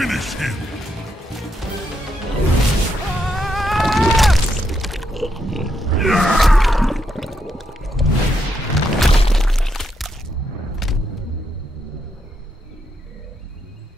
Finish him!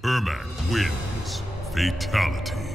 Ermac wins. Fatality.